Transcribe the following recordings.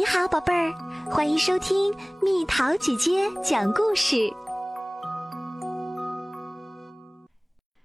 你好，宝贝儿，欢迎收听蜜桃姐姐讲故事。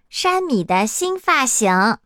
山米的新发型。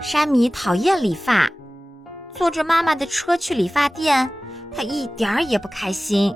山米讨厌理发，坐着妈妈的车去理发店，他一点儿也不开心。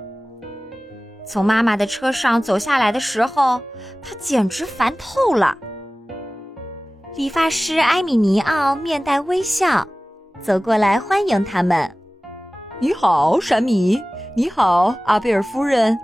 从妈妈的车上走下来的时候，他简直烦透了。理发师埃米尼奥面带微笑。走过来欢迎他们。你好，山米。你好，阿贝尔夫人。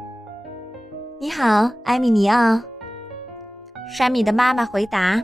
你好，埃米尼奥。山米的妈妈回答：“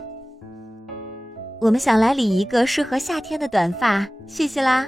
我们想来理一个适合夏天的短发，谢谢啦。”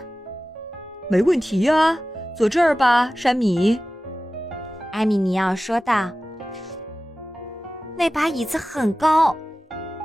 没问题呀，坐这儿吧，山米。埃米尼奥说道。那把椅子很高，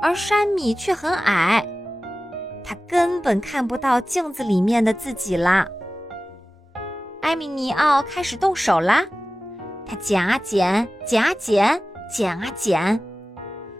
而山米却很矮。他根本看不到镜子里面的自己啦。艾米尼奥开始动手啦，他剪啊剪，剪啊剪，剪啊剪，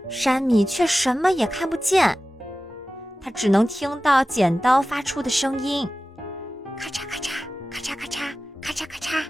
山米却什么也看不见，他只能听到剪刀发出的声音，咔嚓咔嚓，咔嚓咔嚓，咔嚓咔嚓。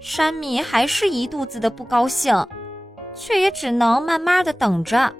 山米还是一肚子的不高兴，却也只能慢慢的等着。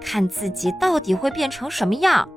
看自己到底会变成什么样。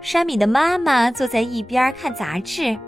山米的妈妈坐在一边看杂志，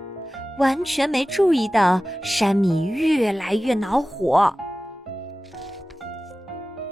完全没注意到山米越来越恼火。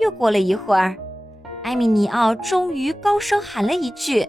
又过了一会儿，埃米尼奥终于高声喊了一句：“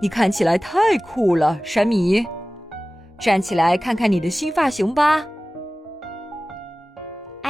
你看起来太酷了，山米！站起来看看你的新发型吧。”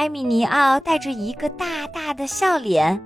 埃米尼奥带着一个大大的笑脸，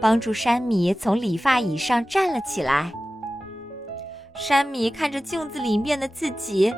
帮助山米从理发椅上站了起来。山米看着镜子里面的自己，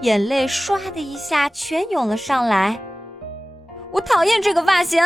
眼泪唰的一下全涌了上来。我讨厌这个发型！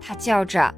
他叫着。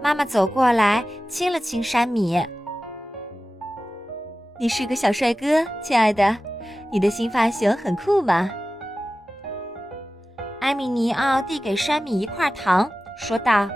妈妈走过来亲了亲山米：“你是个小帅哥，亲爱的，你的新发型很酷吗？”埃米尼奥递给山米一块糖，说道：“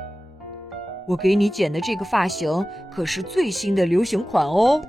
我给你剪的这个发型可是最新的流行款哦。”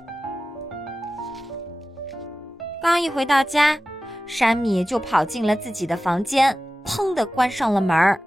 刚一回到家，山米就跑进了自己的房间，砰的关上了门儿。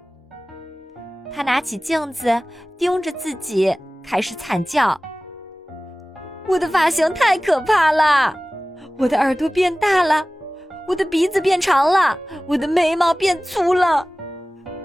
他拿起镜子，盯着自己，开始惨叫：“我的发型太可怕了！我的耳朵变大了。”我的鼻子变长了，我的眉毛变粗了，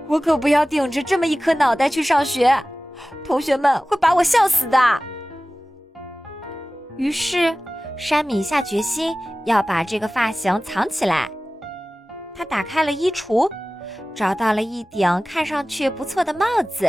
我可不要顶着这么一颗脑袋去上学，同学们会把我笑死的。于是，山米下决心要把这个发型藏起来。他打开了衣橱，找到了一顶看上去不错的帽子。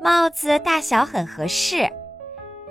帽子大小很合适，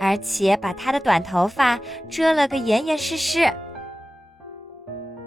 而且把他的短头发遮了个严严实实。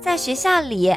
在学校里，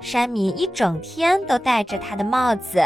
山米一整天都戴着他的帽子，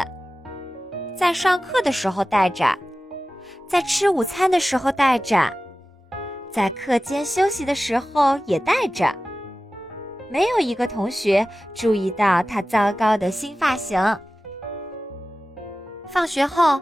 在上课的时候戴着，在吃午餐的时候戴着，在课间休息的时候也戴着。没有一个同学注意到他糟糕的新发型。放学后，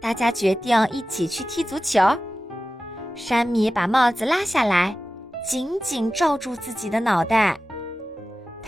大家决定一起去踢足球。山米把帽子拉下来，紧紧罩住自己的脑袋。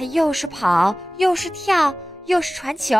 他又是跑，又是跳，又是传球，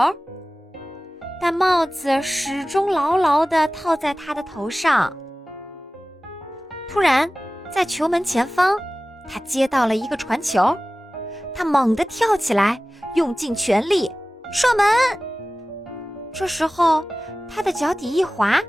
但帽子始终牢牢地套在他的头上。突然，在球门前方，他接到了一个传球，他猛地跳起来，用尽全力射门。这时候，他的脚底一滑，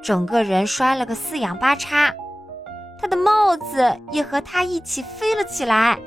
整个人摔了个四仰八叉，他的帽子也和他一起飞了起来。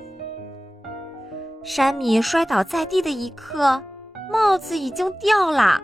山米摔倒在地的一刻，帽子已经掉了。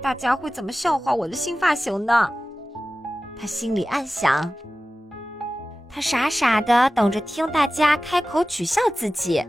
大家会怎么笑话我的新发型呢？他心里暗想。他傻傻的等着听大家开口取笑自己，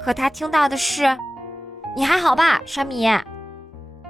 可他听到的是：“你还好吧，山米？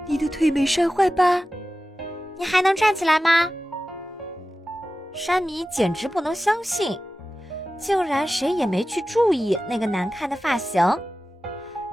你的腿没摔坏吧？你还能站起来吗？”山米简直不能相信。竟然谁也没去注意那个难看的发型，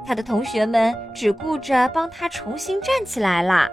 他的同学们只顾着帮他重新站起来了。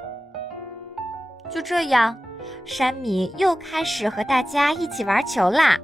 就这样，山米又开始和大家一起玩球啦。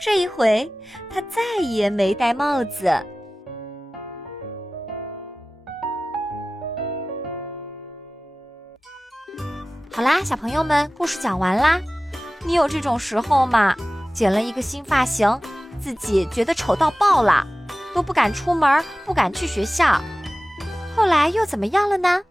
这一回，他再也没戴帽子。好啦，小朋友们，故事讲完啦。你有这种时候吗？剪了一个新发型，自己觉得丑到爆了，都不敢出门，不敢去学校。后来又怎么样了呢？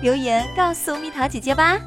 留言告诉蜜桃姐姐吧。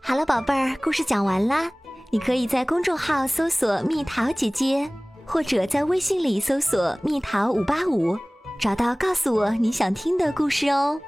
好了，宝贝儿，故事讲完啦。你可以在公众号搜索“蜜桃姐姐”，或者在微信里搜索“蜜桃五八五”，找到告诉我你想听的故事哦。